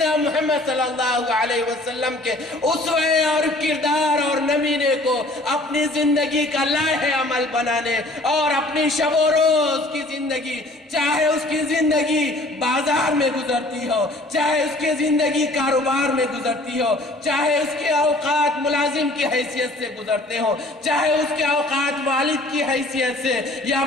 سیدنا محمد صلی اللہ علیہ وسلم کے اسوے اور کردار اور نمینے کو اپنی زندگی کا لاہ عمل بنانے اور اپنی شب و روز کی زندگی چاہے اس کی زندگی بازار میں گزرتی ہو، چاہے اس کی زندگی کاروبار میں گزرتی ہو، چاہے اس کے اوقات ملازم کی حیثیت سے گزرتے ہو چاہے اس کے اوقات والد کی حیثیت سے، یا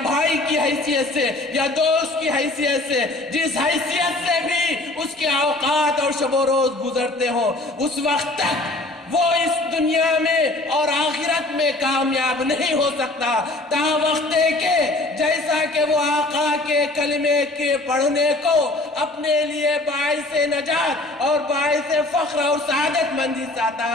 بھائی کی حیثیت سے، یا دوست کی حیثیت سے، جس حیثیت سے بھی اس کے اوقات اور شب و روز گزرتے ہو اس وقت تک وہ اس دنیا میں اور آخرت میں کامیاب نہیں ہو سکتا۔ تا وقت کے جیسا کہ وہ آقا کے کلمے کے پڑھنے کو اپنے لیے باعث نجات اور باعث فخر اور سعادت مندی چاہتا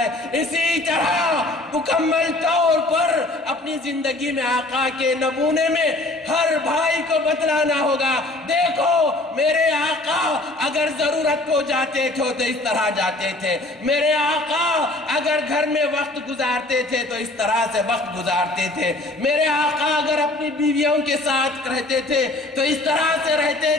ہے۔ اسی طرح مکمل طور پر اپنی زندگی میں آقا کے نمونے میں ہر بھائی کو بتلانا ہوگا۔ دیکھو، میرے آقا اگر ضرورت کو جاتے تھے تو اس طرح جاتے تھے۔ میرے آقا اگر گھر میں وقت گزارتے تھے تو اس طرح سے وقت گزارتے تھے۔ میرے آقا اگر اپنی بیویوں کے ساتھ رہتے تھے تو اس طرح سے رہتے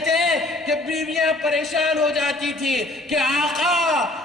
تھے کہ بیویاں پریشان ہو جاتی تھی کہ آقا،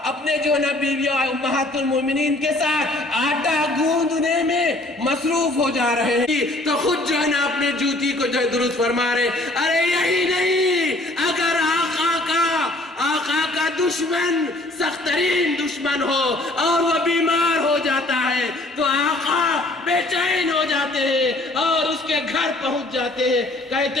اپنے جو نا بیویوں امہات المومنین کے ساتھ آٹا گوندنے میں مصروف ہو جا رہے ہیں۔ تو خود جو ہے نا اپنے جوتی کو جو ہے درست فرما رہے ارے یہی نہیں اگر آقا کا آقا کا دشمن سخت ترین دشمن ہو اور وہ بیمار ہو جاتا ہے تو آقا بے چین ہو جاتے ہیں اور اس کے گھر پہنچ جاتے ہیں۔ کہتے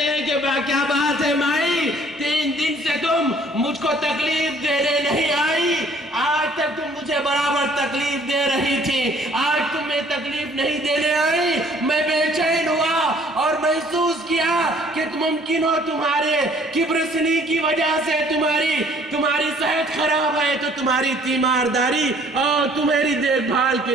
ہیں کہ با، کیا بات ہے مائی؟ تین دن سے تم مجھ کو تکلیف دینے نہیں آئی۔ آج تک تم مجھے برابر تکلیف دے رہی تھی۔ آج تمہیں تکلیف نہیں دینے آئی۔ میں بے چین ہوا اور محسوس کیا کہ ممکن ہو تمہارے کبرسنی کی وجہ سے تمہاری تمہاری صحت خراب ہے تو تمہاری تیمارداری اور تمہاری دیکھ بھال کے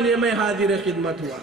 لیے میں حاضر خدمت ہوا۔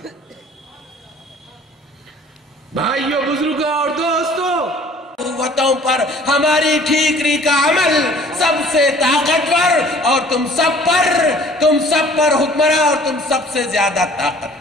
بھائیوں، بزرگوں اور دوستوں قوتوں پر ہماری ٹھیکری کا عمل سب سے طاقتور اور تم سب پر تم سب پر حکمراں اور تم سب سے زیادہ طاقتور۔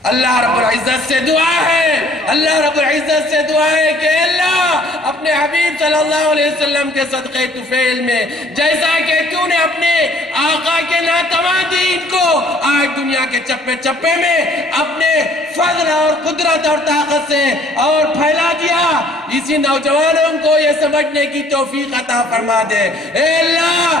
اللہ رب العزت سے دعا ہے۔ اللہ رب العزت سے دعا ہے کہ اللہ اپنے حبیب صلی اللہ علیہ وسلم کے صدقے تفیل میں، جیسا کہ تو نے اپنے آقا کے ناتواں دین کو آج دنیا کے چپے چپے میں اپنے فضل اور قدرت اور طاقت سے اور پھیلا دیا۔ اسی نوجوانوں کو یہ سمجھنے کی توفیق عطا فرما دے۔ اے اللہ،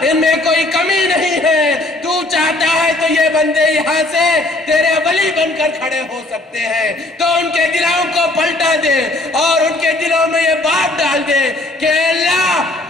ان میں کوئی کمی نہیں ہے۔ تو چاہتا ہے تو یہ بندے یہاں سے تیرے ولی بن کر کھڑے ہو سکتے ہیں، تو ان کے دلوں کو پلٹا دے اور ان کے دلوں میں یہ بات ڈال دے کہ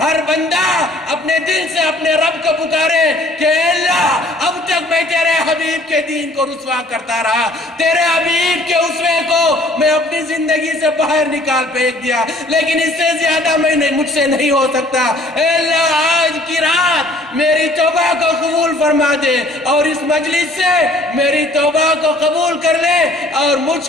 ہر بندہ اپنے دل سے اپنے رب کو پکارے کہ اے اللہ، اب تک میں تیرے حبیب کے دین کو رسوا کرتا رہا۔ تیرے حبیب کے اسوے کو میں اپنی زندگی سے باہر نکال پھینک دیا، لیکن اس سے زیادہ میں نہیں، مجھ سے نہیں ہو سکتا۔ اے اللہ، آج کی رات میری توبہ کو قبول فرما دے اور اس مجلس سے میری توبہ کو قبول کر لے اور مجھ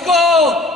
کو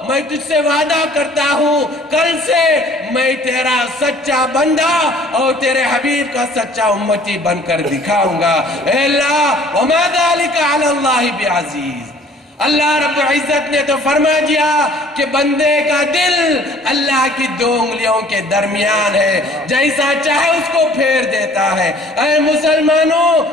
میں تجھ سے وعدہ کرتا ہوں، کل سے میں تیرا سچا بندہ اور تیرے حبیب کا سچا امتی بن کر دکھاؤں گا۔ اے اللہ، وما ذالک علی اللہ بعزیز۔ اللہ رب العزت نے تو فرما دیا کہ بندے کا دل اللہ کی دو انگلیوں کے درمیان ہے، جیسا چاہے اس کو پھیر دیتا ہے۔ اے مسلمانوں،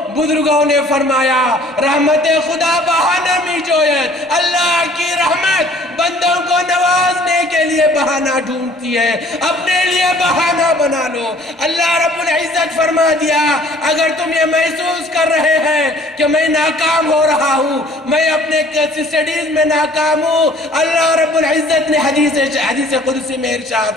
بزرگوں نے فرمایا، رحمت خدا بہانہ می جویت اللہ کی رحمت بندوں کو نوازنے کے لیے بہانہ ڈھونڈتی ہے۔ اپنے لیے بہانہ بنا لو۔ اللہ رب العزت فرما دیا، اگر تم یہ محسوس کر رہے ہیں کہ میں ناکام ہو رہا ہوں، میں اپنے سٹیز میں ناکام ہوں۔ اللہ رب العزت نے حدیث حدیث قدسی میں ارشاد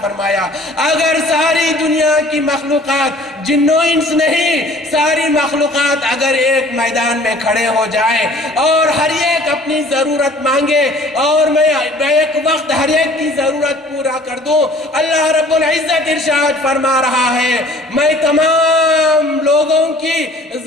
فرمایا، اگر ساری دنیا کی مخلوقات جنو انس نہیں، ساری مخلوقات اگر ایک میدان میں کھڑے ہو جائیں اور ہر ایک اپنی ضرورت مانگے اور میں ایک وقت ہر ایک کی ضرورت پورا کر دوں، اللہ رب العزت ارشاد فرما رہا ہے، میں تمام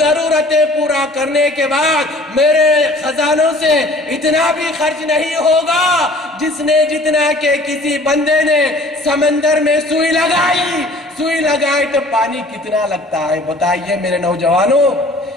ضرورتیں پورا کرنے کے بعد میرے خزانوں سے اتنا بھی خرچ نہیں ہوگا جس نے جتنا کہ کسی بندے نے سمندر میں سوئی لگائی۔ سوئی لگائی تو پانی کتنا لگتا ہے؟ بتائیے میرے نوجوانوں،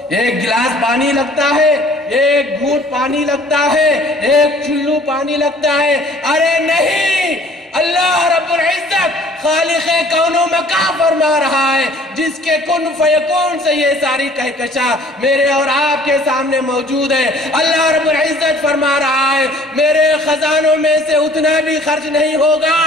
ایک گلاس پانی لگتا ہے، ایک گھوٹ پانی لگتا ہے، ایک چلو پانی لگتا ہے۔ ارے نہیں، اللہ رب العزت خالق کونوں مکا فرما رہا ہے؟ جس کے کن فیکون سے یہ ساری کہکشا میرے اور آپ کے سامنے موجود ہے اللہ رب العزت فرما رہا ہے، میرے خزانوں میں سے اتنا بھی خرچ نہیں ہوگا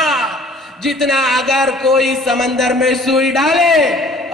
جتنا اگر کوئی سمندر میں سوئی ڈالے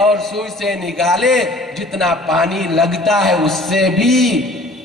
اور سوئی سے نکالے، جتنا پانی لگتا ہے اس سے بھی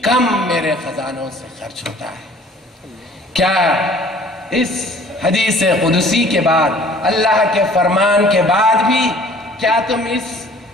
کم میرے خزانوں سے خرچ ہوتا ہے۔ کیا اس حدیث قدسی کے بعد، اللہ کے فرمان کے بعد بھی کیا تم اس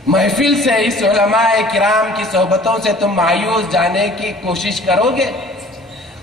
محفل سے، اس علماء کرام کی صحبتوں سے تم مایوس جانے کی کوشش کرو گے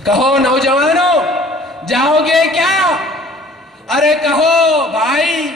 کہو نوجوانوں، جاؤ گے کیا؟ ارے کہو بھائی،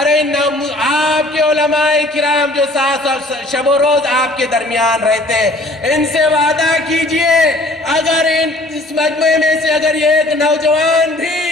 ارے آپ کے علماء کرام جو ساتھ شب و روز آپ کے درمیان رہتے ان سے وعدہ کیجیے، اگر اس مجموعے میں سے اگر ایک نوجوان بھی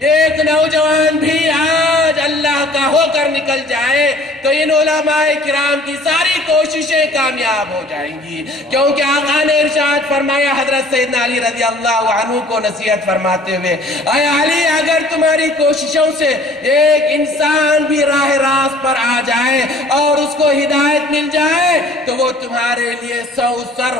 ایک نوجوان بھی آج اللہ کا ہو کر نکل جائے تو ان علماء کرام کی ساری کوششیں کامیاب ہو جائیں گی۔ کیونکہ آقا نے ارشاد فرمایا، حضرت سیدنا علی رضی اللہ عنہ کو نصیحت فرماتے ہوئے، اے علی، اگر تمہاری کوششوں سے ایک انسان بھی راہ راست پر آ جائے اور اس کو ہدایت مل جائے، تو وہ تمہارے لیے سو سر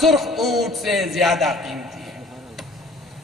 سرخ اونٹ سے زیادہ قیمتی۔ ہے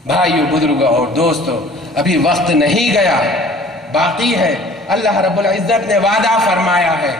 بھائیو بزرگوں اور دوستو، ابھی وقت نہیں گیا۔ باقی ہے۔ اللہ رب العزت نے وعدہ فرمایا ہے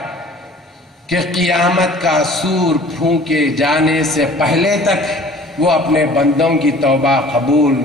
کہ قیامت کا سور پھونکے جانے سے پہلے تک وہ اپنے بندوں کی توبہ قبول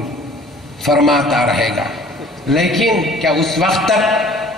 فرماتا رہے گا۔ لیکن کیا اس وقت تک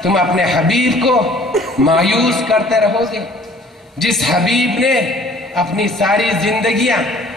تم اپنے حبیب کو مایوس کرتے رہو گے؟ جس حبیب نے اپنی ساری زندگیاں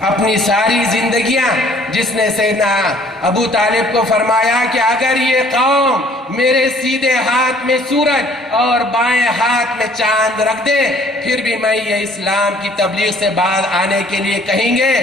اپنی ساری زندگیاں جس نے سیدنا ابو طالب کو فرمایا کہ اگر یہ قوم میرے سیدھے ہاتھ میں سورج اور بائیں ہاتھ میں چاند رکھ دے، پھر بھی میں یہ اسلام کی تبلیغ سے بعد آنے کے لیے کہیں گے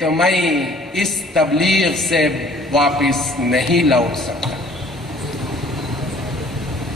تو میں اس تبلیغ سے واپس نہیں لوٹ سکتا۔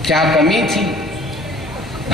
کیا کمی تھی؟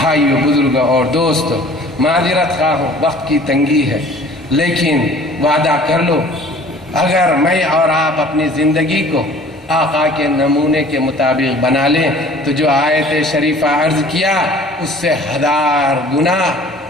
بھائیو بزرگوں اور دوستو معذرت خواہوں، وقت کی تنگی ہے۔ لیکن وعدہ کر لو، اگر میں اور آپ اپنی زندگی کو آقا کے نمونے کے مطابق بنا لیں، تو جو آیت شریفہ عرض کیا، اس سے ہزار گنا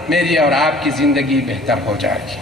میری اور آپ کی زندگی بہتر ہو جائے گی۔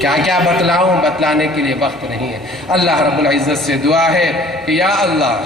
کیا کیا بتلاؤں؟ بتلانے کے لیے وقت نہیں ہے۔ اللہ رب العزت سے دعا ہے کہ یا اللہ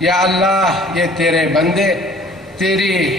یا اللہ، یہ تیرے بندے، تیری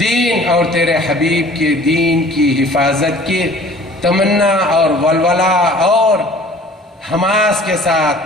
دین اور تیرے حبیب کے دین کی حفاظت کی تمنا اور ولولہ اور حماس کے ساتھ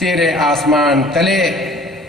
تیرے آسمان تلے،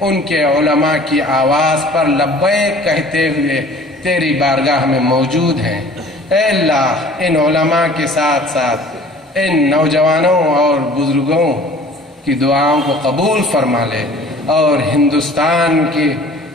ان کے علماء کی آواز پر لبیک کہتے ہوئے تیری بارگاہ میں موجود ہیں۔ اے اللہ، ان علماء کے ساتھ ساتھ، ان نوجوانوں اور بزرگوں کی دعاؤں کو قبول فرما لے۔ اور ہندوستان کی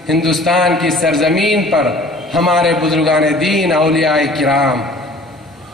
ہندوستان کی سرزمین پر ہمارے بزرگان دین، اولیاء کرام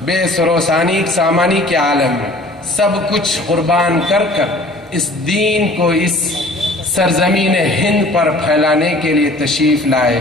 بے سروسانی سامانی کے عالم میں سب کچھ قربان کر کر اس دین کو اس سرزمین ہند پر پھیلانے کے لیے تشریف لائے۔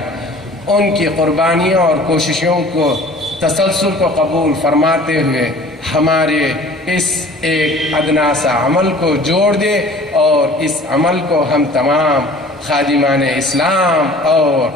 ان کی قربانیوں اور کوششوں کو تسلسل کو قبول فرماتے ہوئے ہمارے اس ایک ادنا سا عمل کو جوڑ دے اور اس عمل کو ہم تمام خادمان اسلام اور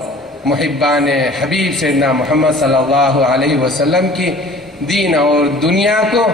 محبان حبیب سیدنا محمد صلی اللہ علیہ وسلم کی دین اور دنیا کو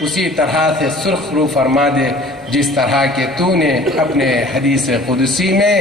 اسی طرح سے سرخ رو فرما دے، جس طرح کہ تو نے اپنے حدیث قدسی میں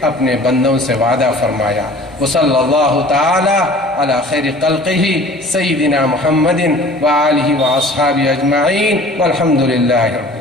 اپنے بندوں سے وعدہ فرمایا۔ وصلی اللہ تعالی علی خیر قلقہ سیدنا محمد وآلہ وآصحاب اجمعین والحمد للہ رب